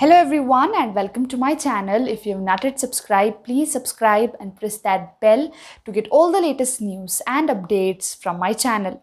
Hello everyone and welcome to my channel. If you have not yet subscribed, please subscribe and press that bell to get all the latest news and updates from my channel.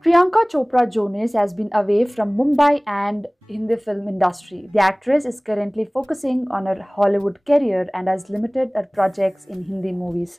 Priyanka Chopra Jonas has been away from Mumbai and Hindi film industry. The actress is currently focusing on her Hollywood career and has limited her projects in Hindi movies.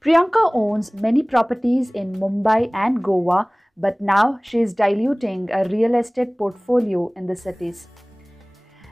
Priyanka owns many properties in Mumbai and Goa, but now she is diluting a real estate portfolio in the cities.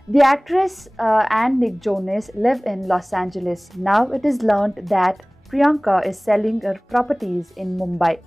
The actress uh, and Nick Jonas live in Los Angeles. Now it is learned that Priyanka is selling her properties in Mumbai.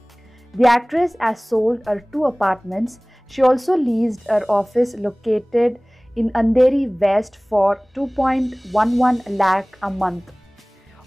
The actress has sold her two apartments. She also leased her office located in Andheri West for 2.11 lakh a month.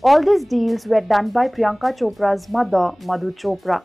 All these deals were done by Priyanka Chopra's mother, Madhu Chopra.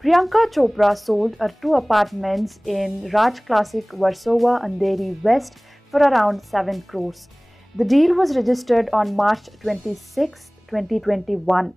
Priyanka Chopra sold her two apartments in Raj Classic Versova Andheri West for around 7 crores. The deal was registered on March 26, 2021.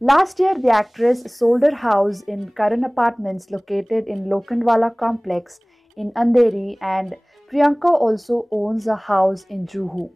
Last year, the actress sold her house in Karan Apartments located in Lokhandwala complex in Andheri and Priyanka also owns a house in Juhu.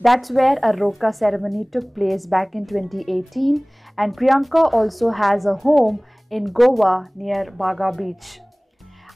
That's where a Roka ceremony took place back in 2018 and Priyanka also has a home in Goa near Baga Beach.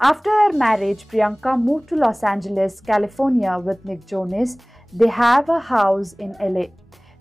After her marriage, Priyanka moved to Los Angeles, California with Nick Jonas. They have a house in LA.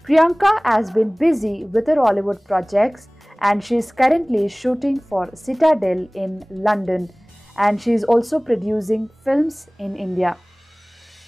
Priyanka has been busy with her Hollywood projects and she is currently shooting for Citadel in London and she is also producing films in India.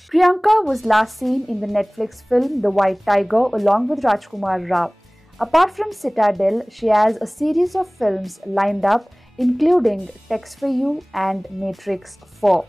Priyanka was last seen in the Netflix film The White Tiger along with Rajkumar Rao. Apart from Citadel, she has a series of films lined up including Text for You and Matrix 4.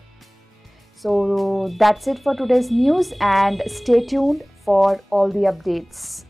So that's it for today's news and stay tuned for all the updates.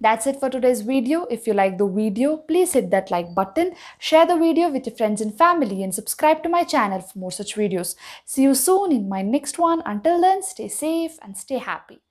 That's it for today's video. If you like the video, please hit that like button, share the video with your friends and family and subscribe to my channel for more such videos. See you soon in my next one. Until then, stay safe and stay happy.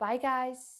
Bye guys.